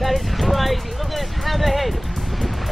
That is crazy. Look at this hammerhead.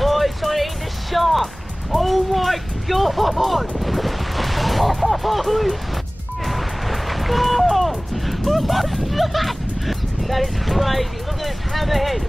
Oh, he's trying to eat the shark. Oh my god. Holy Oh, what's that? That is crazy. Look at this hammerhead.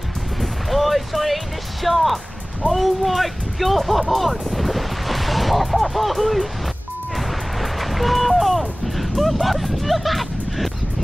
Oh, he's trying to eat the shark. Oh my god. Holy Oh, what's that?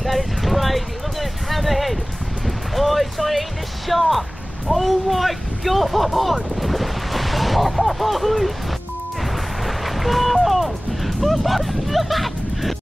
That is shark. Oh my god.